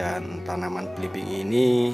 dan tanaman belimbing ini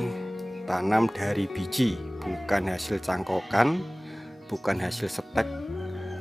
tanam dari biji bukan hasil cangkokan bukan hasil setek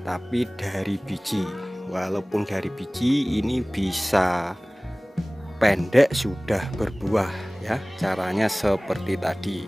tapi dari biji. Walaupun dari biji ini bisa pendek sudah berbuah ya. Caranya seperti tadi.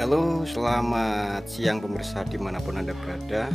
Halo selamat siang pemirsa di mana pun anda berada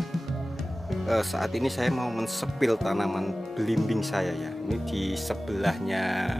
eh, saat ini saya mau mensepil tanaman belimbing saya ya. Ini di sebelahnya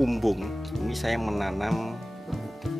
umbung ini saya menanam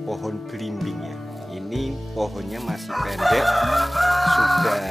pohon belimbing ya. Ini pohonnya masih pendek sudah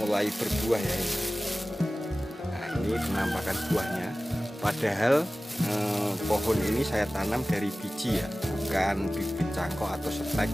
mulai berbuah ya. Ini. nah ini penampakan buahnya. Padahal eh, pohon ini saya tanam dari biji ya bukan bibit cangkok atau setek.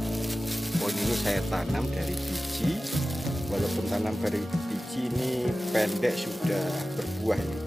Pohon ini saya tanam dari biji walaupun tanam dari biji ini pendek sudah berbuah ini.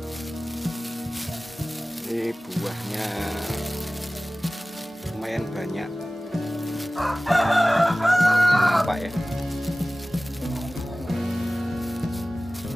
Ini buahnya lumayan banyak. Nampak ya?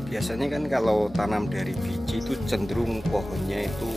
Biasanya kan kalau tanam dari biji itu cenderung pohonnya itu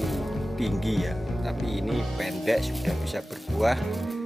tinggi ya. Tapi ini pendek sudah bisa berbuah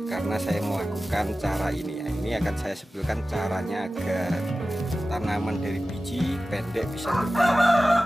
karena saya melakukan cara ini ya. ini akan saya sebutkan caranya agar tanaman dari biji pendek bisa berbuah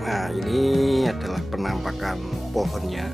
nah ini adalah penampakan pohonnya.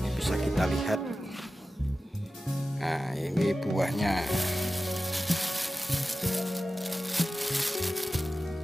Ini bisa kita lihat. Nah ini buahnya.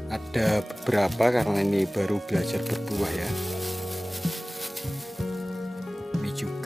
Ada beberapa karena ini baru belajar berbuah ya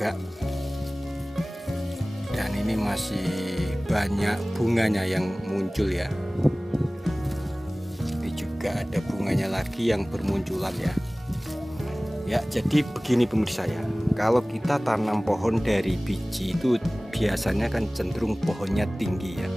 juga. Dan ini masih banyak bunganya yang muncul ya. Ini juga ada bunganya lagi yang bermunculan ya. Ya jadi begini pemirsa ya. Kalau kita tanam pohon dari biji itu biasanya kan cenderung pohonnya tinggi ya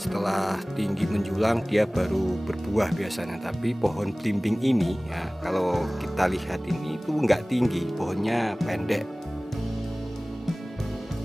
setelah tinggi menjulang dia baru berbuah biasanya. Tapi pohon belimbing ini ya kalau kita lihat ini itu enggak tinggi pohonnya pendek.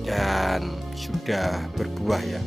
Dan sudah berbuah ya.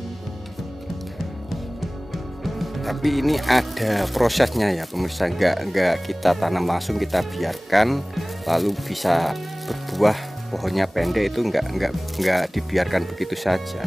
Tapi ini ada prosesnya ya pemirsa. Enggak enggak kita tanam langsung kita biarkan. Lalu bisa berbuah pohonnya pendek itu enggak enggak enggak dibiarkan begitu saja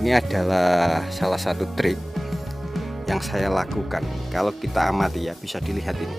ini adalah salah satu trik yang saya lakukan kalau kita amati ya bisa dilihat ini.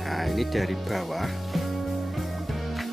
Nah ini dari bawah.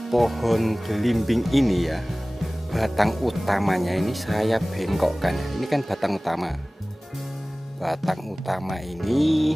Pohon belimbing ini ya batang utamanya ini saya bengkokkan ya. Ini kan batang utama. Batang utama ini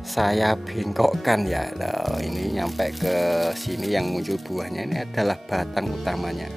saya bengkokkan ya. Loh, ini nyampe ke sini yang muncul buahnya ini adalah batang utamanya.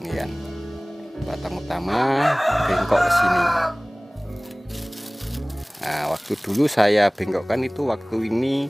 Ini kan batang utama. Bengkok ke sini. Nah waktu dulu saya bengkokkan itu waktu ini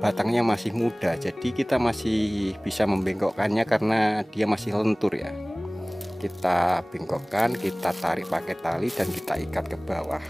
batangnya masih muda. Jadi kita masih bisa membengkokkannya karena dia masih lentur ya. Kita bengkokkan kita tarik pakai tali dan kita ikat ke bawah.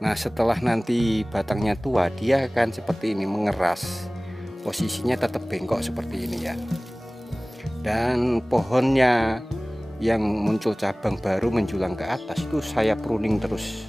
Nah setelah nanti batangnya tua dia akan seperti ini mengeras. Posisinya tetap bengkok seperti ini ya. Dan pohonnya yang muncul cabang baru menjulang ke atas itu saya pruning terus.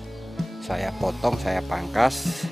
Saya potong saya pangkas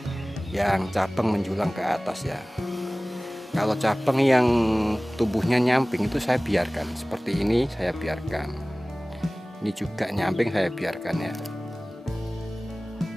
yang cabang menjulang ke atas ya. Kalau cabang yang tubuhnya nyamping itu saya biarkan. Seperti ini saya biarkan. Ini juga nyamping saya biarkan ya.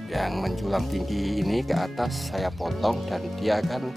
Yang menjulang tinggi ini ke atas saya potong dan dia akan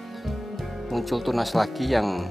muncul tunas lagi yang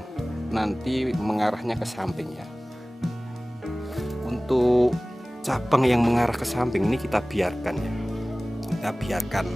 nanti mengarahnya ke samping ya untuk cabang yang mengarah ke samping ini kita biarkan ya. Kita biarkan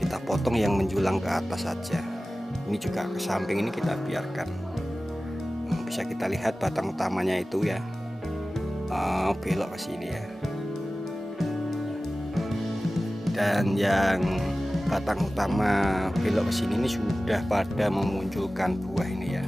kita potong yang menjulang ke atas saja. Ini juga ke samping ini kita biarkan. Hmm, bisa kita lihat batang utamanya itu ya. Oh, belok ke sini ya. Dan yang batang utama belok ke sini ini sudah pada memunculkan buah ini ya.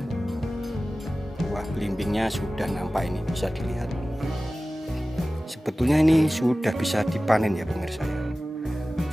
Buah belimbingnya sudah nampak ini bisa dilihat sebetulnya ini sudah bisa dipanen ya pemirsa ya.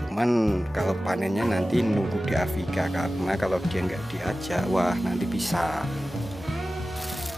Cuman kalau panennya nanti nunggu di Afrika karena kalau dia nggak diajak wah nanti bisa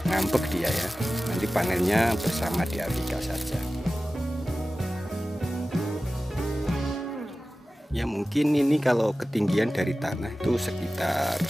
ngambek dia ya. Nanti panennya bersama di Afrika saja. Ya mungkin ini kalau ketinggian dari tanah itu sekitar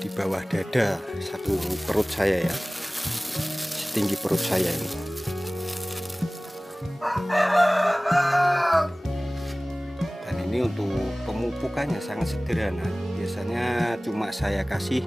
di bawah dada satu perut saya ya. Setinggi perut saya ini ini untuk pemupukannya sangat sederhana. Biasanya cuma saya kasih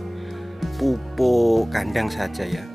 pupuk kandang saja ya.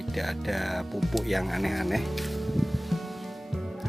Tidak ada pupuk yang aneh-aneh.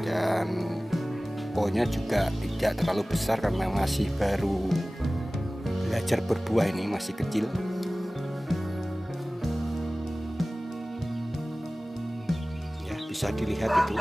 Dan pohonnya juga tidak terlalu besar karena masih baru belajar berbuah ini masih kecil. Ya bisa dilihat itu.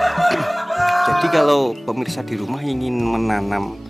Jadi kalau pemirsa di rumah ingin menanam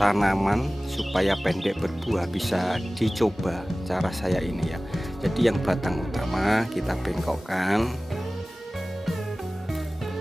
tanaman supaya pendek berbuah bisa dicoba cara saya ini ya. Jadi yang batang utama kita bengkokkan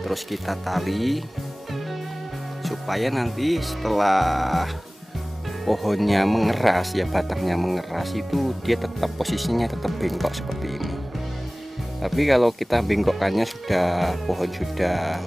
terus kita tali supaya nanti setelah pohonnya mengeras ya batangnya mengeras itu dia tetap posisinya tetap bengkok seperti ini. Tapi kalau kita bengkokkannya sudah pohon sudah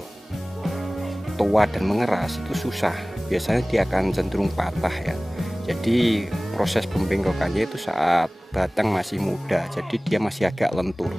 tua dan mengeras itu susah biasanya dia akan cenderung patah ya. Jadi proses pembengkokannya itu saat batang masih muda jadi dia masih agak lentur.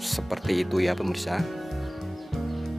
Seperti itu ya pemirsa.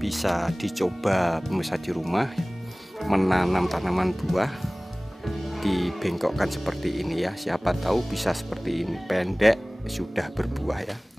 Bisa dicoba pemirsa di rumah menanam tanaman buah dibengkokkan seperti ini ya. Siapa tahu bisa seperti ini pendek sudah berbuah ya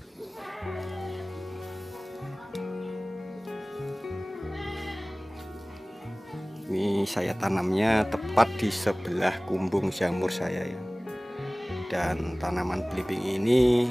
ini saya tanamnya tepat di sebelah kumbung jamur saya ya. Dan tanaman belimbing ini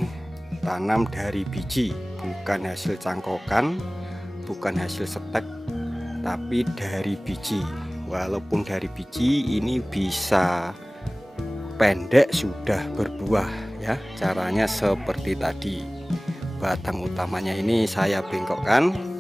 tanam dari biji bukan hasil cangkokan bukan hasil setek tapi dari biji. Walaupun dari biji ini bisa pendek sudah berbuah ya. Caranya seperti tadi. Batang utamanya ini saya bengkokkan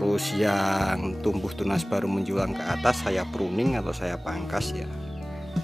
terus yang tumbuh tunas baru menjulang ke atas saya pruning atau saya pangkas ya.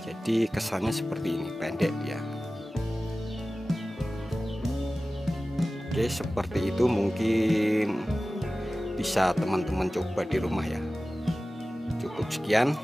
Jadi kesannya seperti ini pendek ya. Oke seperti itu mungkin bisa teman-teman coba di rumah ya. Cukup sekian.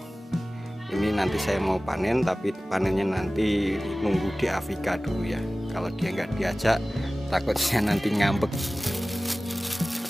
Ini nanti saya mau panen tapi panennya nanti nunggu di Afrika dulu ya. Kalau dia nggak diajak takutnya nanti ngambek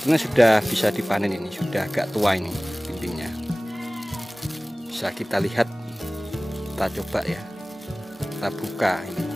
ini sudah bisa dipanen ini sudah agak tua ini bimbingnya bisa kita lihat kita coba ya. Kita buka ini.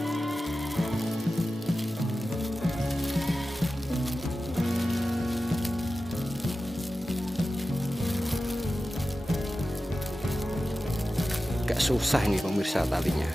Agak susah ini pemirsa talinya.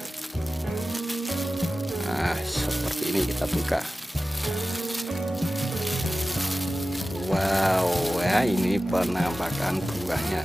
Nah seperti ini kita buka wow ya ini penampakan buahnya.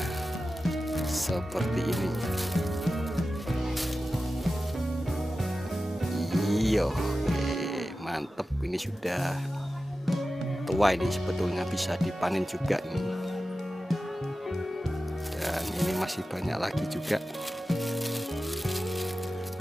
Seperti ini. Iyo mantep. Ini sudah tua ini sebetulnya bisa dipanen juga ini. Dan ini masih banyak lagi juga.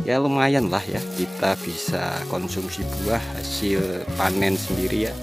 Ya lumayan lah ya kita bisa konsumsi buah hasil panen sendiri ya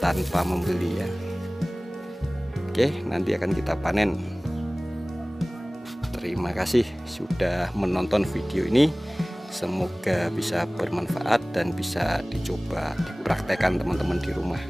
tanpa membeli ya. Oke nanti akan kita panen. Terima kasih sudah menonton video ini. Semoga bisa bermanfaat dan bisa dicoba dipraktekkan teman-teman di rumah.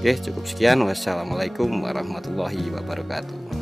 Oke cukup sekian. Wassalamualaikum warahmatullahi wabarakatuh